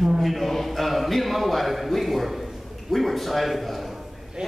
You know, uh, me and my wife, we were, we were excited about it.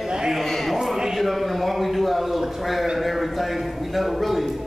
You know, normally we get up in the morning, we do our little prayer and everything, we never really,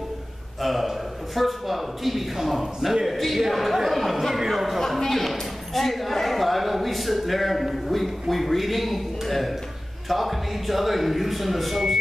uh, first of all, the TV come on. Now, Yeah, TV yeah, don't come on. TV don't come on. You know, See, our Bible, we sitting there and we, we reading and talking to each other and using the social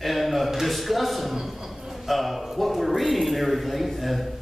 and uh, discussing uh, what we're reading and everything. And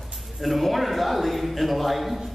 in the mornings, I leave in the enlightened,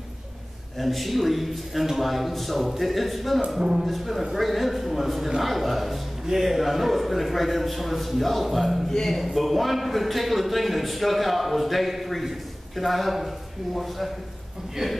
and she leaves enlightened. So it, it's been a it's been a great influence in our lives. Yeah. And I know it's been a great influence in y'all's lives. Yeah. But one particular thing that stuck out was day three. Can I have a few more seconds? Yeah.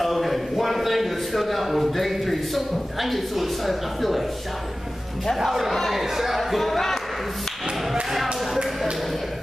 okay. One thing that stuck out was day three. So I get so excited, I feel like shouting.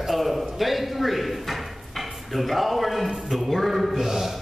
Uh, day three, devouring the word of God.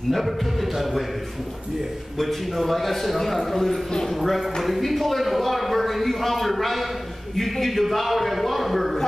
Never took it that way before. Yeah. But you know, like I said, I'm not politically correct, but if you pull in a water Whataburger and you hungry, right, you, you devour that Whataburger.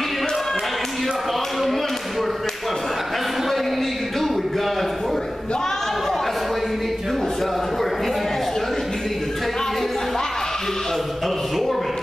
Eat it up, right? You eat up all your money's worth. of that. That's the way you need to do with God's word. That's the way you need to do with God's word. You need to study, you need to take it in, you, uh, absorb it,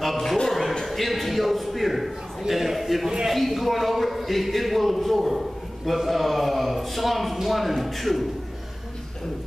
absorb it into your spirit. And if you keep going over it, it, will absorb. But uh, Psalms 1 and 2,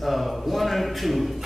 uh, 1 and 2.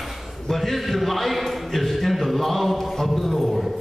But his delight is in the law of the Lord.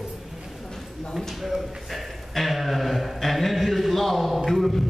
And, and in his law doeth,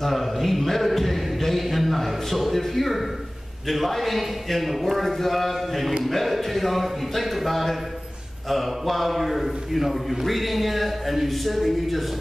uh, he meditates day and night. So if you're delighting in the word of God and you meditate on it, you think about it, uh, while you're, you know, you're reading it and you sit and you just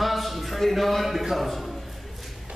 concentrate on it because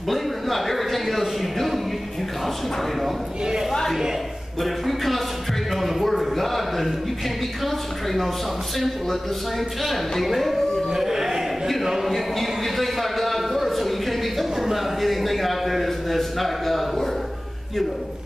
believe it or not, everything else you do, you, you concentrate on it. Yeah, You know. But if you concentrate on the word of God, then you can't be concentrating on something simple at the same time. Amen? You know, you, you, you think about God's word, so you can't be thinking about anything out there that's, that's not God's word. You know.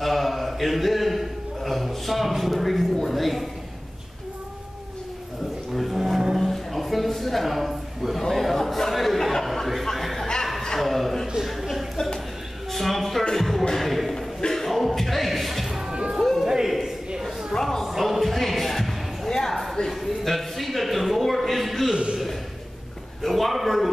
Uh, and then uh, Psalms 34 and 8. Uh. I'm finna sit down. Uh,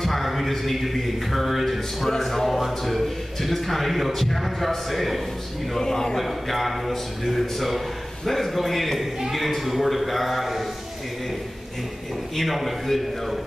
sometimes we just need to be encouraged and spurred on to, to just kind of, you know, challenge ourselves, you know, about what God wants to do. And so let us go ahead and, and get into the Word of God and, and, and, and end on a good note.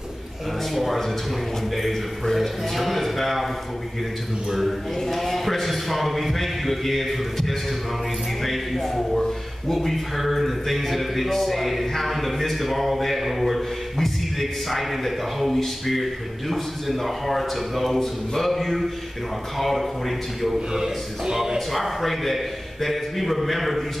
Uh, as far as the 21 days of prayer is concerned, let us bow before we get into the Word. Amen. Precious Father, we thank you again for the testimonies. We thank you for what we've heard and the things that have been said, and how in the midst of all that, Lord, we excitement that the Holy Spirit produces in the hearts of those who love you and are called according to your purposes, Father. And so I pray that, that as we remember these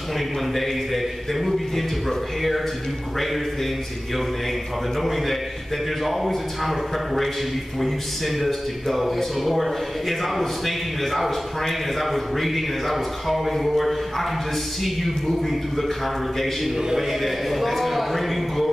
21 days, that, that we'll begin to prepare to do greater things in your name, Father, knowing that, that there's always a time of preparation before you send us to go. And so, Lord, as I was thinking, as I was praying, as I was reading, as I was calling, Lord, I can just see you moving through the congregation in a way that, that's going to bring you glory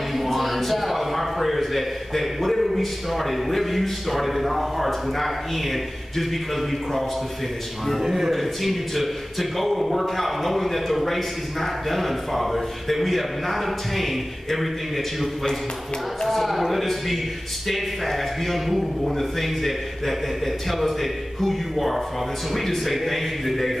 and you honor. So, Father, my prayer is that, that whatever we started, whatever you started in our hearts will not end just because we've crossed the finish line. We will continue to, to go and work out knowing that the race is not done, Father, that we have not obtained everything that you have placed before us. So, Lord, let us be steadfast, be unmovable in the things that, that, that, that tell us that who you are, Father. So we just say thank you today,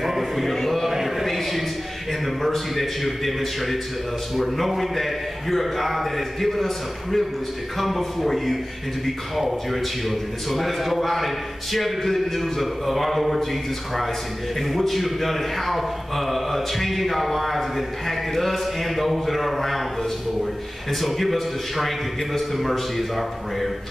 Father, for your love and your patience and the mercy that you have demonstrated to us, Lord, knowing that you're a God that has given us a privilege to come before you and to be called your children. And so let us go out and share the good news of, of our Lord Jesus Christ and, and what you have done and how uh, uh, changing our lives has impacted us and those that are around us, Lord. And so give us the strength and give us the mercy is our prayer.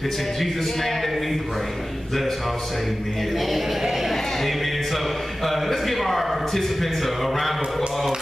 It's in Jesus' name that we pray. Let us all say amen. Amen. So uh, let's give participants a, a round of applause.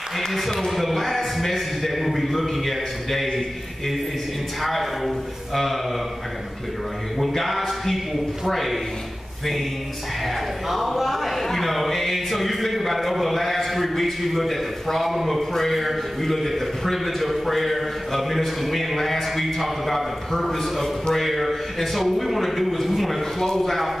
And so the last message that we'll be looking at today is, is entitled, uh, I got my clicker right here. When God's people pray, things happen. All right. You know, and, and so you think about it, over the last three weeks, we looked at the problem of prayer, we looked at the privilege of prayer. Uh, Minister Wynn last week talked about the purpose of prayer. And so what we want to do is we want to close out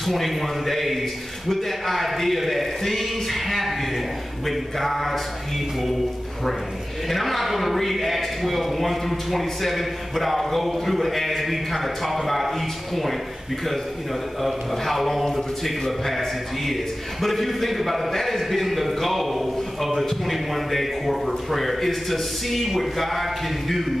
21 days with that idea that things happen when God's people pray. And I'm not going to read Acts 12, 1 through 27, but I'll go through it as we kind of talk about each point because, you know, of, of how long the particular passage is. But if you think about it, that has been the goal of the 21-day corporate prayer, is to see what God can do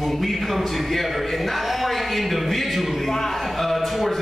when we come together and not pray individually uh,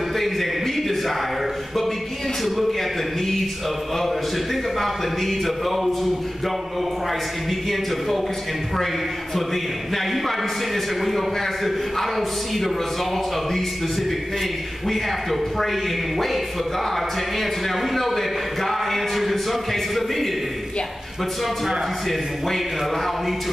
the things that we desire, but begin to look at the needs of others, to think about the needs of those who don't know Christ and begin to focus and pray for them. Now, you might be sitting there and saying, well, you know, Pastor, I don't see the results of these specific things. We have to pray and wait for God to answer. Now, we know that God answers in some cases immediately. Yeah. But sometimes he says, wait and allow me to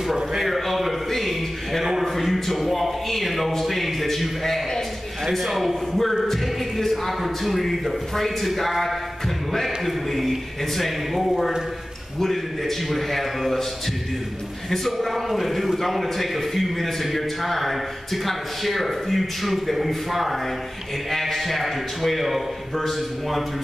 prepare other things in order for you to walk in those things that you've asked. And so we're taking this opportunity to pray to God collectively and saying, Lord, what is it that you would have us to do? And so what I want to do is I want to take a few minutes of your time to kind of share a few truths that we find in Acts chapter 12, verses 1 through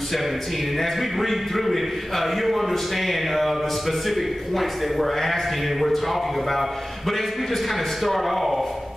17. And as we read through it, uh, you'll understand uh, the specific points that we're asking and we're talking about. But as we just kind of start off,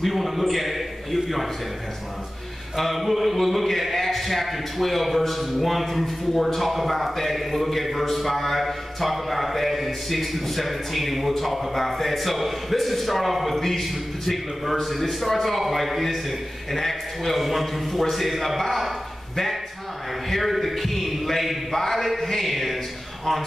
we want to look at, you, you don't have to say that, Pastor Lines. Uh, we'll, we'll look at Acts chapter 12, verses 1 through 4, talk about that, and we'll look at verse 5, talk about that, and 6 through 17, and we'll talk about that. So let's just start off with these particular verses. It starts off like this in, in Acts 12, 1 through 4. It says, About that time, Herod the king laid violent hands on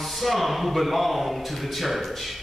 some who belonged to the church.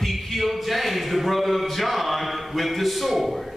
He killed James, the brother of John, with the sword.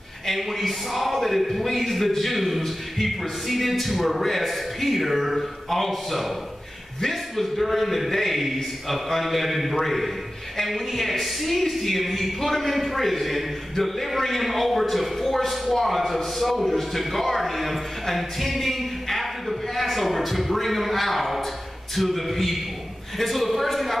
And when he saw that it pleased the Jews, he proceeded to arrest Peter also. This was during the days of unleavened bread. And when he had seized him, he put him in prison, delivering him over to four squads of soldiers to guard him, intending after the Passover to bring him out to the people. And so the first thing I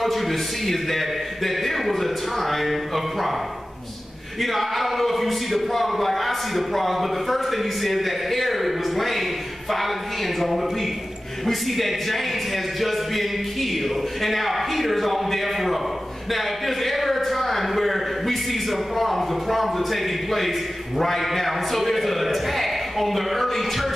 want you to see is that, that there was a time of problems. You know, I don't know if you see the problem like I see the problem, but the first thing he says that Herod was laying violent hands on the people. We see that James has just been killed, and now Peter's on death row. Now, if there's ever a time where we see some problems, the problems are taking place right now. And so there's an attack on the early church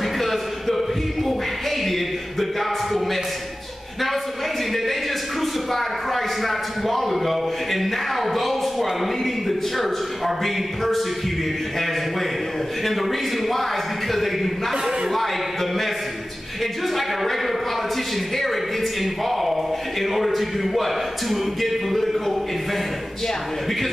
because the people hated the gospel message. Now it's amazing that they just crucified Christ not too long ago, and now those who are leading the church are being persecuted as well. And the reason why is because they do not like the message. And just like a regular politician, Herod gets involved in order to do what? To get political advantage. Yeah. Because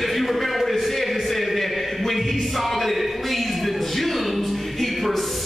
if you remember what it says, it says that when he saw that it pleased the Jews, he proceeded.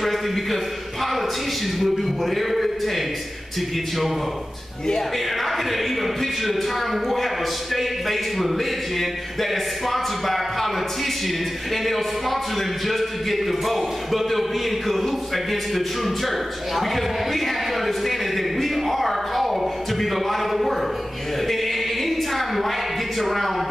Interesting because politicians will do whatever it takes to get your vote. Yeah. And I can even picture the time when we'll have a state-based religion that is sponsored by politicians, and they'll sponsor them just to get the vote, but they'll be in cahoots against the true church. Because what we have to understand is that we are called to be the light of the world. And, and anytime light gets gets around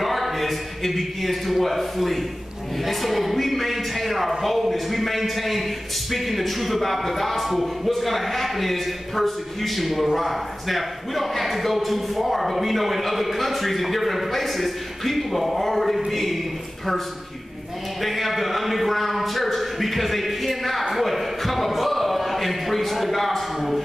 darkness, it begins to what? Flee. And so if we maintain our boldness, we maintain speaking the truth about the gospel, what's going to happen is persecution will arise. Now, we don't have to go too far, but we know in other countries, in different places, people are already being persecuted. They have the underground church because they cannot what come above and preach the gospel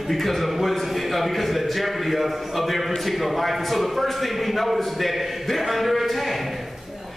because of what is uh, because of the jeopardy of, of their particular life. And so the first thing we notice is that they're under attack.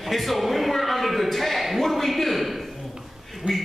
And so when we're under attack, what do we do?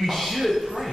We, should pray.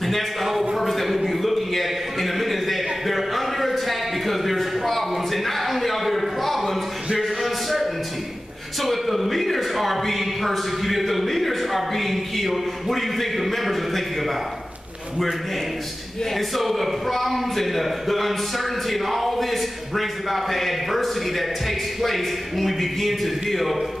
And that's the whole purpose that we'll be looking at in a minute is that they're under attack because there's problems. And not only are there problems, there's uncertainty. So if the leaders are being persecuted, if the leaders are being killed, what do you think the members are thinking about? We're next. And so the problems and the, the uncertainty and all this brings about the adversity that takes place when we begin to deal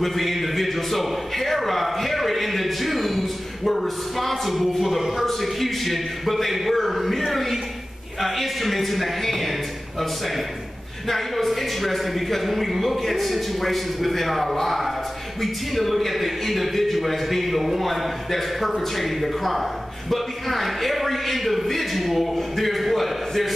with the individual. So Herod, Herod and the Jews were responsible for the persecution, but they were merely uh, instruments in the hands of Satan. Now, you know, it's interesting because when we look at situations within our lives, we tend to look at the individual as being the one that's perpetrating the crime. But behind every individual, there's what? There's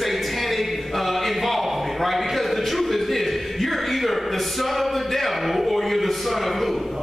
satanic uh, involvement, right? Because the truth is this you're either the son of the devil or you're the son of who?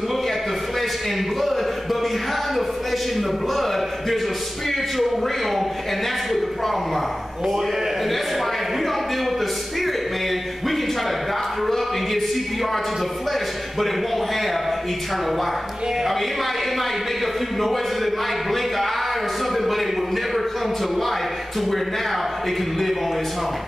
Look at the flesh and blood, but behind the flesh and the blood, there's a spiritual realm, and that's where the problem lies. Oh, yeah. And that's why if we don't deal with the spirit, man, we can try to doctor up and give CPR to the flesh, but it won't have eternal life. Yeah. I mean, it might, it might make a few noises, it might blink an eye or something, but it will never come to life to where now it can live on its own.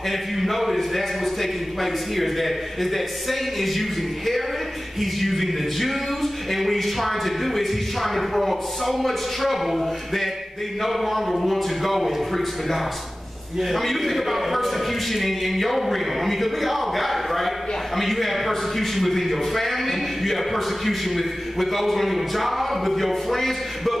And if you notice, that's what's taking place here is that, is that Satan is using Herod, he's using the Jews, and what he's trying to do is he's trying to promote so much trouble that they no longer want to go and preach the gospel. Yeah. I mean, you think about persecution in, in your realm. I mean, because we all got it, right? Yeah. I mean, you have persecution within your family. You have persecution with, with those on your job, with your friends. But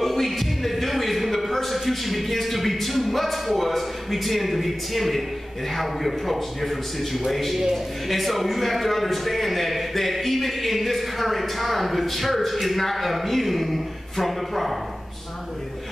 what we tend to do is when the persecution begins to be too much for us, we tend to be timid in how we approach different situations. Yeah. And so you have to understand that, that even in this current time, the church is not immune from the problems.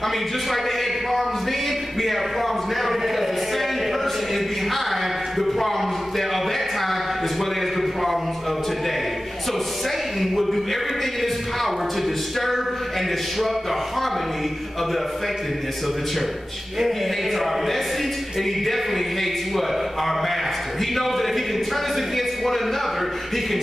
I mean, just like they had problems then, we have problems now because the same person is behind the problems that of that time as well as the problems of today. So Satan will do everything in his power to disturb and disrupt the harmony of the effectiveness of the church. He hates our message and he definitely hates what? Our master. He knows that if he can turn us against one another, he can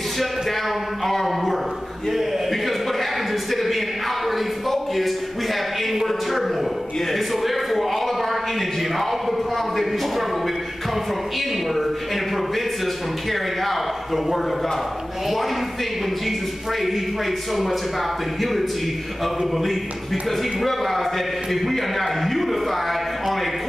shut down our work. Yeah. Because what happens instead of being outwardly focused, we have inward turmoil. Yeah. And so therefore all of our energy and all of the problems that we struggle with come from inward and it prevents us from carrying out the word of God. Why do you think when Jesus prayed, he prayed so much about the unity of the believers? Because he realized that if we are not unified on a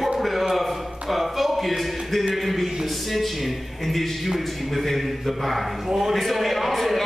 corporate uh, uh, focus, then there can be dissension and disunity within the body. Oh, and so he also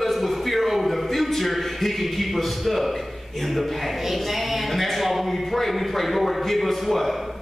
knows that if he can fill us with fear over the future, he can keep us stuck in the past. Amen. And that's why when we pray, we pray, Lord, give us what?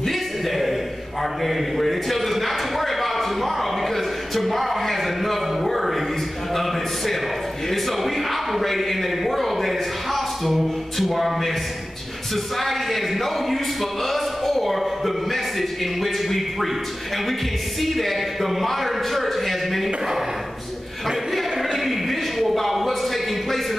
This day, our daily bread. It tells us not to worry about tomorrow because tomorrow has enough worries of itself. And so we operate in a world that is hostile to our message. Society has no use for us or the message in which we preach. And we can see that the modern church has many problems. I mean, we have to really be visual about what's taking place and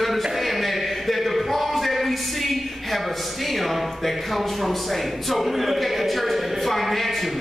understand that, that the problems that we see have a stem that comes from Satan. So when we look at the church financially,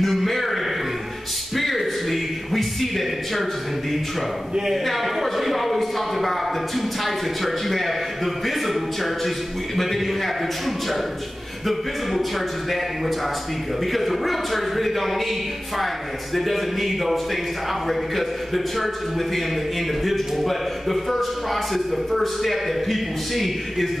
numerically, spiritually, we see that the church is in deep trouble. Yeah. Now, of course, we've always talked about the two types of church. You have the visible churches, but then you have the true church. The visible church is that in which I speak of. Because the real church really don't need finances. It doesn't need those things to operate because the church is within the individual. But the first process, the first step that people see is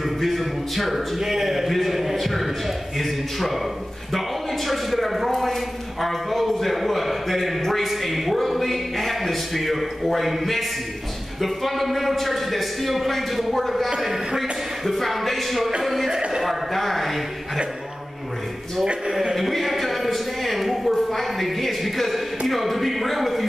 the visible church. Yeah. The visible church is in trouble. The only churches that are growing are those that what? That embrace a worldly atmosphere or a message. The fundamental churches that still cling to the Word of God and preach the foundational elements are dying at an alarming rate. And we have to understand what we're fighting against because, you know, to be real with you,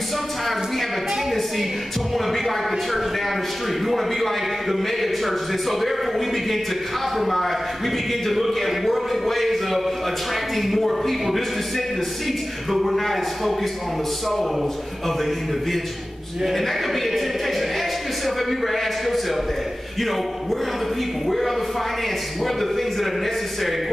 sometimes we have a tendency to want to be like the church down the street. We want to be like the mega churches. And so therefore we begin to compromise. We begin to look at worldly ways of attracting more people just to sit in the seats, but we're not as focused on the souls of the individuals. And that could be a temptation. Yourself, have you ever asked yourself that? You know, where are the people? Where are the finances? Where are the things that are necessary,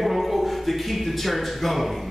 quote unquote, to keep the church going?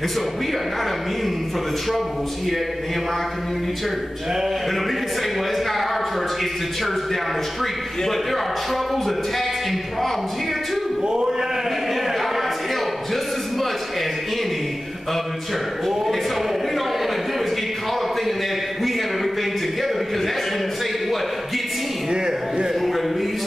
And so we are not immune from the troubles here at Nehemiah Community Church. And we can say, well, it's not our church, it's the church down the street. But there are troubles, attacks, and problems here too. Oh, yeah, We need yeah, God's help just as much as any other church. And so what we don't want to do is get caught up thinking that we have everything together because that's when Satan what gets in. Yeah, yeah. When we're least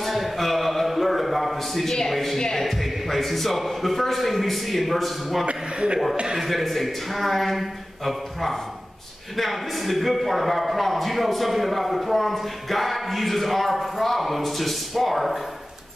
uh, alert about the situations Yeah, yeah. that take place. And so the first thing we see in verses one through four is that it's a time of problems. Now, this is the good part about problems. You know something about the problems? God uses our problems to spark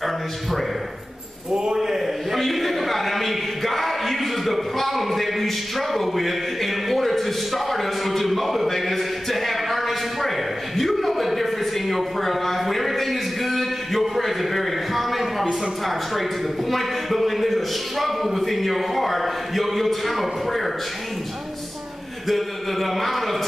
earnest prayer. Oh, yeah, I mean, you think about it. I mean, God uses the problems that we struggle with in order to start us or to motivate us to have earnest prayer. You know the difference in your prayer life. When everything is good, your prayers are very common, probably sometimes straight to the point. But when there's a struggle within your heart, your, your time of prayer changes. The, the, the, the amount of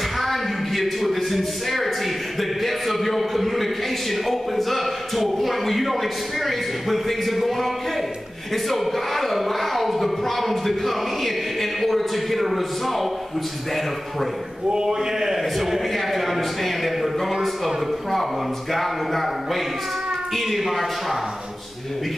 time you give to it, the sincerity, the depth of your communication opens up to a point where you don't experience when things are going okay. And so God allows the problems to come in in order to get a result, which is that of prayer. Oh, yeah. And so we have to understand that regardless of the problems, God will not waste any of our trials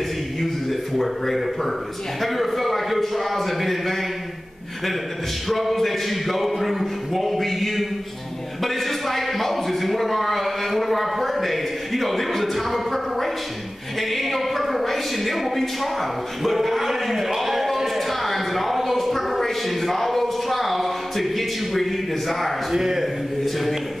because he uses it for a greater purpose. Yeah. Have you ever felt like your trials have been in vain? That the, the struggles that you go through won't be used? But it's just like Moses in one of our uh, one of our prayer days. You know, there was a time of preparation. And in your preparation, there will be trials. But God will use all those times and all those preparations and all those trials to get you where he desires you to be.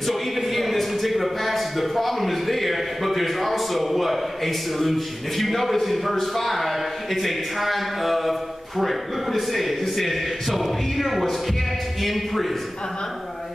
So even here in this particular passage, the problem is there, but there's also what? A solution. If you notice in verse 5, it's a time of prayer. Look what it says. It says, So Peter was kept in prison. Uh-huh.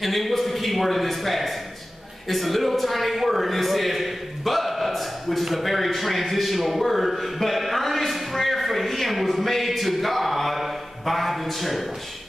And then what's the key word in this passage? It's a little tiny word, and it says, but, which is a very transitional word, but earnest prayer for him was made to God by the church.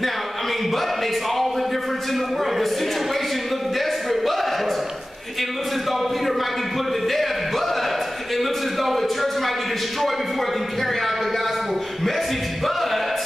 Now, I mean, but makes all the difference in the world. The situation looked desperate, but it looks as though Peter might be put to death, but it looks as though the church might be destroyed before it can carry out the gospel message, but,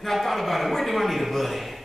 and I thought about it, where do I need a at?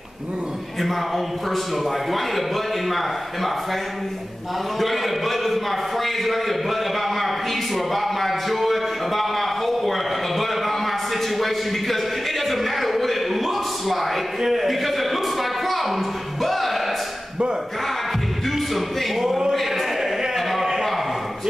in my own personal life? Do I need a but in my in my family? Do I need a but with my friends? Do I need a but about my peace or about my joy, about my hope, or a but about my situation? Because it doesn't matter what it looks like, because it looks like problems,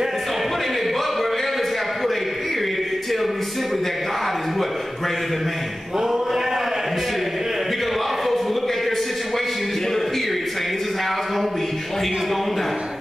And so putting a but where others have put a period tells me simply that God is what? Greater than man. oh, yeah, You yeah, see, yeah. because a lot of folks will look at their situation and just put a period saying this is how it's gonna be, Peter's gonna die.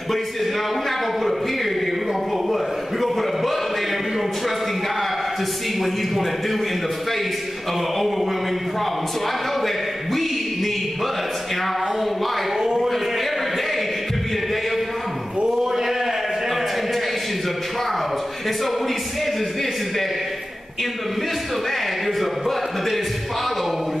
But he says, no, we're not gonna put a period here, we're gonna put what? We're gonna put a but there and we're gonna trust in God to see what he's gonna do in the face of an overwhelming problem. So I know that we need buts in our own life Oh, because yeah. every day could be a day of problems Oh, yeah, of yeah, yeah. temptations, of trials. And so what he says is this, is that in the midst of that, there's a but, but that is followed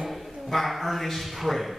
by earnest prayer.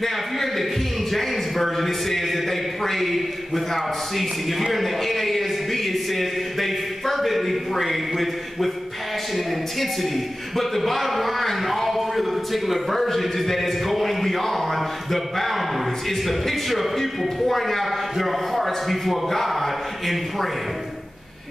Now, if you're in the King James Version, it says that they prayed without ceasing. If you're in the NASB, it says they fervently prayed with, with passion and intensity. But the bottom line in all three of the particular versions is that it's going beyond the boundaries. It's the picture of people pouring out their hearts before God in prayer.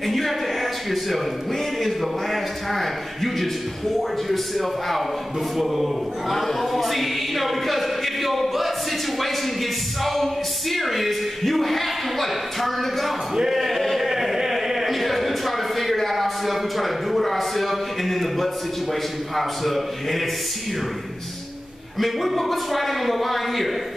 And you have to ask yourself, when is the last time you just poured yourself out before the Lord? See, you know, because if your but situation gets so serious, you have to what? Turn to God. Yeah, yeah, yeah, yeah. Because we try to figure it out ourselves, we try to do it ourselves, and then the but situation pops up, and it's serious. I mean, what, what- what's writing on the line here?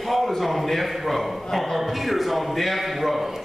Paul is on death row, or, or Peter on death row.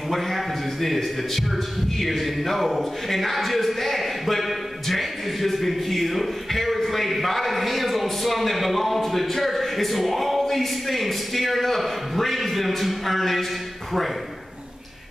And what happens is this the church hears and knows. And not just that, but James has just been killed. Herod's laid violent hands on some that belong to the church. And so all these things stirring up brings them to earnest prayer.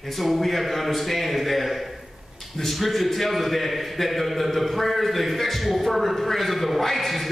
And so what we have to understand is that the scripture tells us that, that the, the, the prayers, the effectual fervent prayers of the righteous